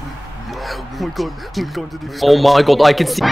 Oh my god, we're going to the Oh my god, I can see.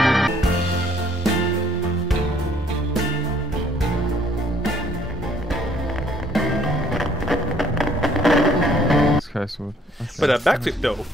This guy's so- But that backflip though.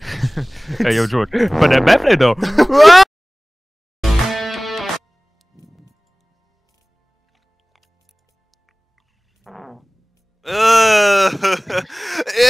hey, yo, George. But that backflip though.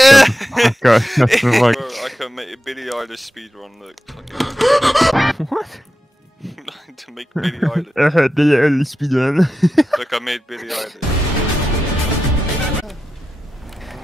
yeah. God, that's the fuck. Bro, I can make a Billie Eilish speedrun. Look, What? to make Billie Eilish. Uh, the early speedrun. Look, I made Billie Eilish.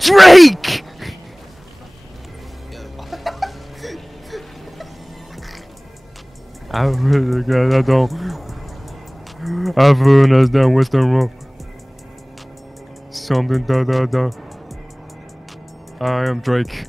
Drake! I really got I don't. I've heard us down Western Road. Something da da da. I am Drake.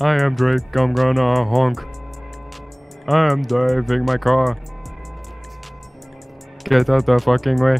I am Drake. I'm gonna honk. I am driving my car. Get out the fucking way.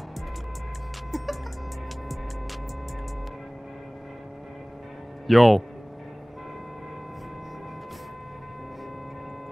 Yo.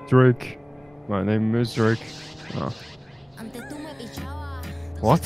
Drake. My name is Drake. Oh. Antes tú me pichabas, What?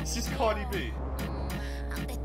This is Cardi B.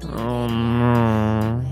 Antes tú Oh no.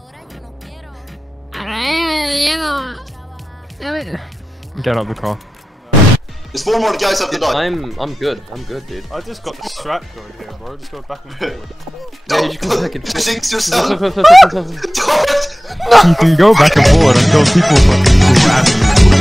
ahora yo no quiero. Get out of the car. There's four more guys have to die. I'm I'm good. I'm good, dude. I just got the strap going here, bro. Just go back and forward. Yeah, you just go back and You forth. jinx yourself. You can go back and forward until people fucking grab you.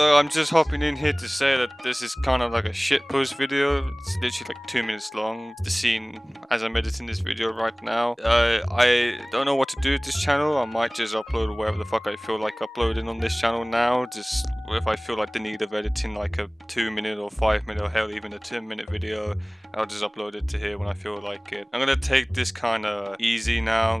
I'm just hopping in here to say that this is kind of like a shit post video. It's literally like two minutes long. The scene as I'm editing this video right now. Uh, I don't know what to do with this channel. I might just upload whatever the fuck I feel like uploading on this channel now. Just if I feel like the need of editing like a two minute or five minute or hell even a 10 minute video, I'll just upload it to here when I feel like it. I'm gonna take this kind of easy now. I'm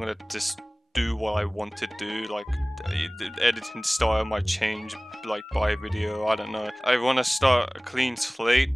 gonna just do what I want to do. Like the editing style might change like by video. I don't know. I want to start a clean slate.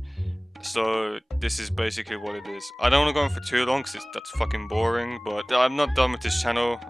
So this is basically what it is. I don't want to go on for too long because that's fucking boring. But I'm not done with this channel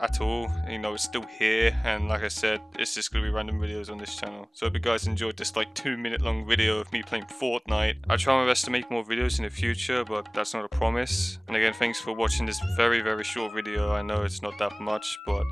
at all. You know, it's still here, and like I said, it's just gonna be random videos on this channel. So if you guys enjoyed this like two minute long video of me playing Fortnite, I try my best to make more videos in the future, but that's not a promise. And again, thanks for watching this very very short video. I know it's not that much, but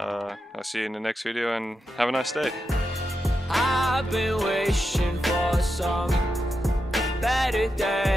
uh, I'll see you in the next video, and have a nice day. I've been wishing for some better days.